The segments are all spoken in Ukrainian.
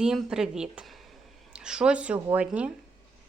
Всім привіт! Що сьогодні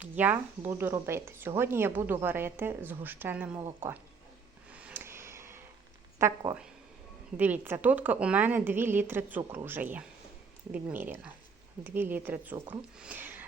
я буду робити? Сьогодні я буду варити згущене молоко. Тако, дивіться, тут у мене 2 літри цукру вже є. Відміряно. 2 літри цукру.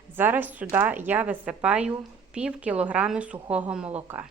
Зараз сюди я висипаю пів кілограми сухого молока.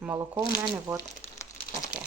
Молоко у мене от таке.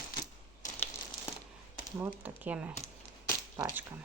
От такими пачками.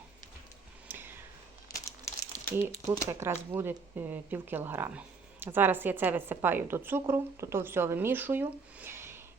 І тут якраз буде е, пів кілограми. Зараз я це висипаю до цукру, тут все вимішую.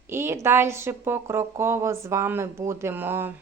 І далі покроково з вами будемо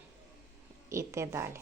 йти далі.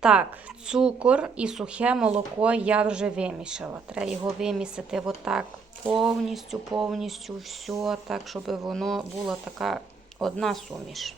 Так, цукор і сухе молоко я вже вимішала. Треба його вимісити отак повністю, повністю все, так, щоб воно була така одна суміш.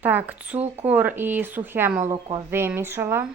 Так, цукор і сухе молоко вимішала.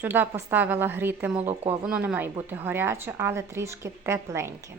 Сюди поставила гріти молоко. Воно не має бути гаряче, але трішки тепленьке.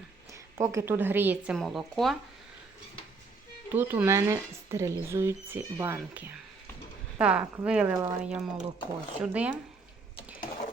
Поки тут гріється молоко, тут у мене стерилізують ці банки. Так, вилила я молоко сюди.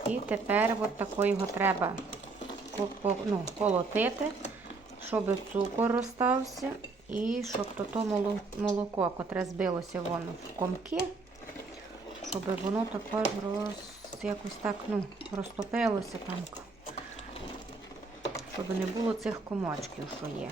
І тепер от тако його треба ну, колотити, щоб цукор розстався. І щоб то, то молоко, котре збилося воно в комки, щоб воно також роз, якось так ну, розтопилося там, щоб не було цих комочків, що є.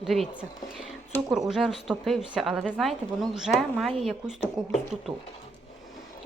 Дивіться, цукор уже розтопився, але ви знаєте, воно вже має якусь таку густоту.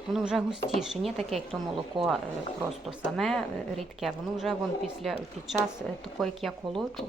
Воно вже густіше, не таке, як то молоко е, просто саме е, рідке. Воно вже вон після під час е, такого, як я колочу,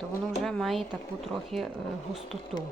то воно вже має таку трохи густоту.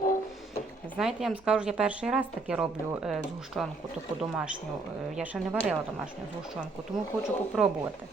Знаєте, я вам скажу, я перший раз таке роблю згущенку, таку домашню. Я ще не варила домашню згущенку, тому хочу попробувати.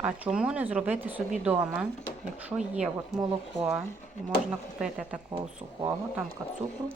А чому не зробити собі вдома, якщо є от молоко, можна купити такого сухого, там цукру.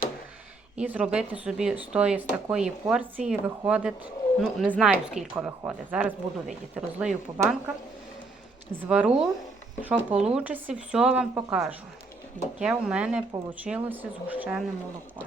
І зробити собі з тої з такої порції виходить, ну, не знаю, скільки виходить. Зараз буду видіти. Розлию по банкам, звару, що вийде, все вам покажу. Яке у мене вийшло згущене молоко.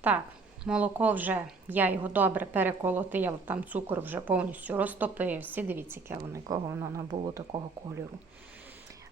Так, молоко вже, я його добре переколотила, там цукор вже повністю розтопився. Дивіться, яке воно, якого воно набуло такого кольору.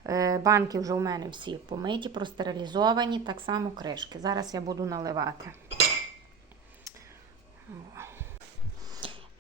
Е, банки вже у мене всі помиті, простерилізовані, так само кришки. Зараз я буду наливати.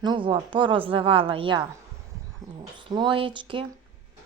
Ну от, порозливала я слоєчки,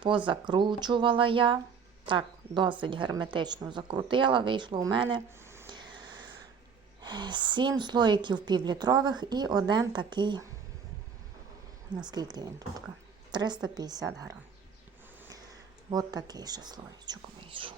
позакручувала я. Так, досить герметично закрутила. Вийшло у мене 7 слоїків півлітрових і один такий, наскільки він тут? 350 грам. От такий ще слоєчок вийшов.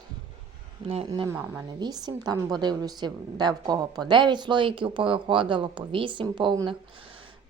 Не, Нема в мене 8. Там, бо дивлюся, де в кого по 9 слоїків повиходило, по 8 повних.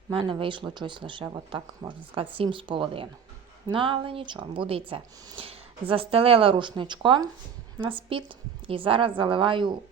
У мене вийшло щось лише, от так, можна сказати, 7,5. Ну, але нічого, буде і це. Застелила рушничком на спід і зараз заливаю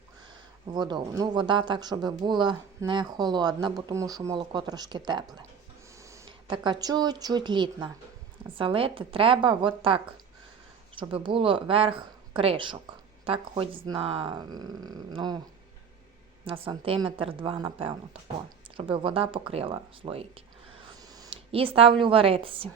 водою. Ну, вода так, щоб була не холодна, бо тому що молоко трошки тепле. Така чуть-чуть літна. Залити треба от так щоб було верх кришок. Так, хоч на ну, на сантиметр два, напевно, тако, щоб вода покрила слоїки. І ставлю варитися,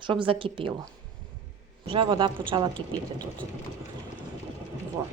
щоб закипіло. Вже вода почала кипіти тут. Во.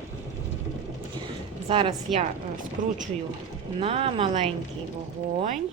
Зараз я е, скручую на маленький вогонь.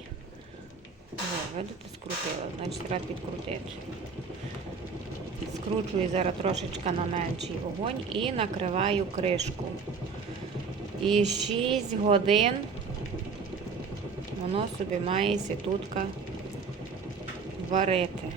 О, видите, скрутила, значить треба підкрутити. Скручую зараз трошечки на менший вогонь і накриваю кришку. І 6 годин воно собі має сітутка варити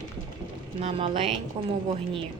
на маленькому вогні.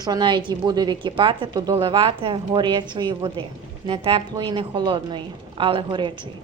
Якщо навіть і буде википати, то доливати горячої води. Не теплої, не холодної, але горячої.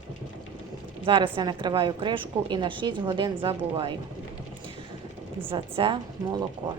Зараз я накриваю кришку і на 6 годин забуваю за це молоко.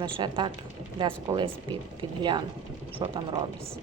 Лише так десь колись під, підгляну, що там робиться.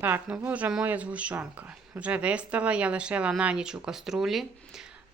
Так, ну вже моя згущенка. Вже вистала, я лишила на ніч у каструлі.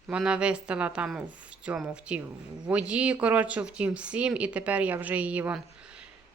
Вона вистала там в цьому, в тій воді, коротше, в тім всім. І тепер я вже її вон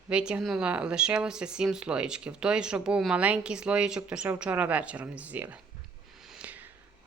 витягнула, лишилося сім слоєчків. Той, що був маленький слоєчок, то ще вчора вечором з'їли.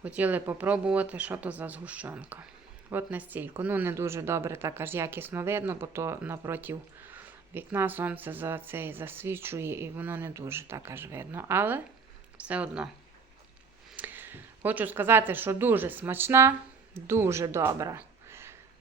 хотіли попробувати, що то за згущенка. От настільки. Ну, не дуже добре, так аж якісно видно, бо то напроти вікна сонце за цей засвічує і воно не дуже так аж видно. Але все одно. Хочу сказати, що дуже смачна, дуже добра.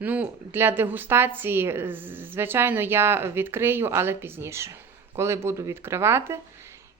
Ну, для дегустації, звичайно, я відкрию, але пізніше. Коли буду відкривати,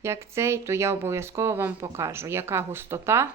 як цей, то я обов'язково вам покажу, яка густота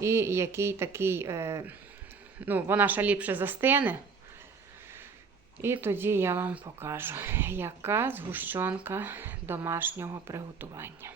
і який такий, е, ну, вона ще ліпше застине. І тоді я вам покажу, яка згущенка домашнього приготування.